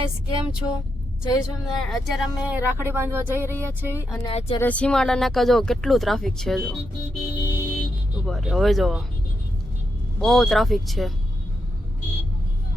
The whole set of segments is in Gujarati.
ગાઈસ, કેમ છો? જય સ્વામિનારાયણ. અત્યારે અમે રાખડી બાંધવા જઈ રહ્યા છીએ અને અત્યારે સીમાડા નાકા જો કેટલું ટ્રાફિક છે જો. ઊભા હવે જો બહુ ટ્રાફિક છે.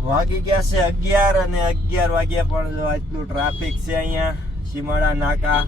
વાગી ગયા છે અગિયાર અને અગિયાર વાગ્યા પણ જો આટલું ટ્રાફિક છે અહીંયા સીમાડા નાકા.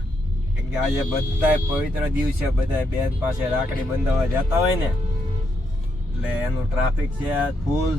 આજે બધા પવિત્ર દિવસે બધાય બેન પાસે રાખડી બંધાવવા જતા હોય ને. એટલે એનું ટ્રાફિક છે ફૂલ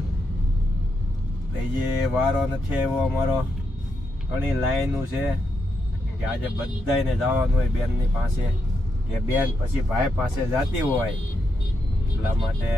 એટલે જે વારો નથી આવ્યો અમારો. ઘણી લાઈનો છે કે આજે બધાયને જવાનું હોય બેનની પાસે. કે બેન પછી ભાઈ પાસે જતી હોય. એટલા માટે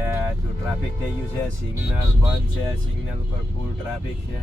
જો ટ્રાફિક થઈ ગયું છે. સિગ્નલ બંધ છે. સિગ્નલ ઉપર ફૂલ ટ્રાફિક છે.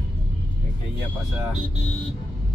કે અહીંયા પાછા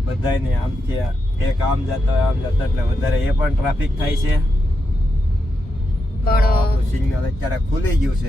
બધાને આમથી એક આમ જતા હોય આમ જતા એટલે વધારે એ પણ ટ્રાફિક થાય છે. સિગ્નલ અત્યારે ખુલી ગયું છે.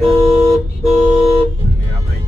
આપણે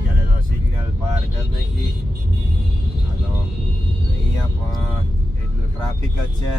સિગ્નલ પાર કરી નાખી. હાલો અહીંયા પણ એટલું ટ્રાફિક જ છે.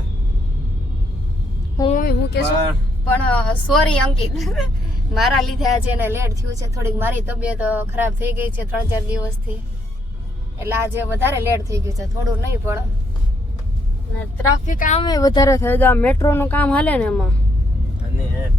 હું હું કે છું? પણ સોરી અંકિત. મારા લીધે આજે એને લેટ થયું છે. થોડીક મારી તબિયત ખરાબ થઈ ગઈ છે ત્રણ ચાર દિવસથી. એટલે આજે વધારે લેટ થઈ ગયું છે. થોડું નહીં પણ. ટ્રાફિક આમે વધારે થયું જો આ મેટ્રોનું કામ હાલે ને એમાં?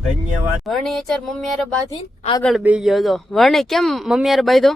ધન્યવાદ. વર્ણી અત્યારે મમ્મી યાર બાંધીને આગળ બે ગયો હતો. વર્ણી કેમ મમ્મી યાર બાંધો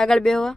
આગળ બેહવા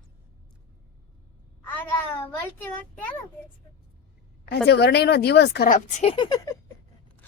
આજે વર્ણિનો દિવસ ખરાબ છે.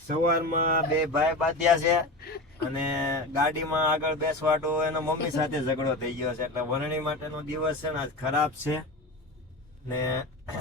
સવારમાં બે ભાઈ બાંધ્યા છે અને ગાડીમાં આગળ બેસવાટો એનો મમ્મી સાથે ઝઘડો થઈ ગયો છે. એટલે વરણી માટેનો દિવસ છે ને આજ ખરાબ છે. ને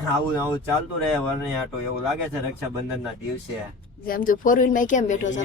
આવું આવું ચાલતું રહે વરણી આટો એવું લાગે છે રક્ષાબંધનના દિવસે. જેમ જો ફોર વ્હીલમાં કેમ બેઠો છે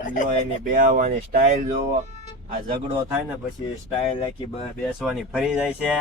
આમ જોઈએ અહીંયા પણ જો એની બેહવાની સ્ટાઇલ જોવો. આ ઝઘડો થાય ને પછી સ્ટાઇલ આખી બેસવાની ફરી જાય છે.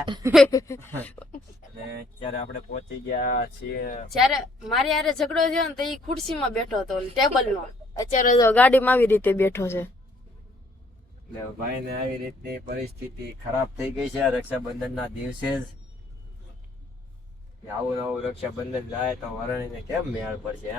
અને અત્યારે આપણે પહોંચી ગયા છીએ. જ્યારે મારી ઝઘડો થયો ને તો એ ખુરશીમાં બેઠો હતો અત્યારે ગાડીમાં આવી રીતે બેઠો છે. એટલે ભાઈને આવી રીતની પરિસ્થિતિ ખરાબ થઈ ગઈ છે રક્ષાબંધનના દિવસે જ. આવું નવું રક્ષાબંધન જાય તો વરણીને કેમ મેળ પડશે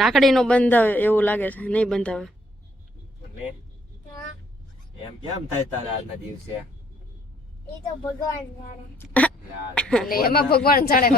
રાખડી નો બંધાવે એવું લાગે છે નહીં બંધાવે અને એમ કેમ થાય તારા આજના દિવસે? એમાં ભગવાન જાણે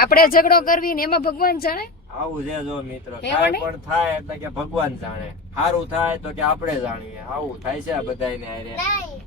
આપણે ઝઘડો કરવી ને એમાં ભગવાન જાણે? આવું છે જો મિત્રો પણ થાય એટલે કે ભગવાન જાણે. સારું થાય તો કે આપણે જાણીએ. આવું થાય છે આ બધાયને હારે.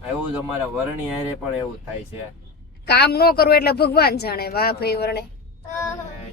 એવું જ અમારા વરણી હારે પણ એવું થાય છે. કામ ન કરવું એટલે ભગવાન જાણે. વાહ ભાઈ વર્ણે.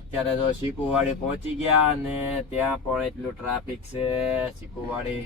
અત્યારે તો શીકુવાડી પહોંચી ગયા અને ત્યાં પણ એટલું ટ્રાફિક છે શીકુવાડી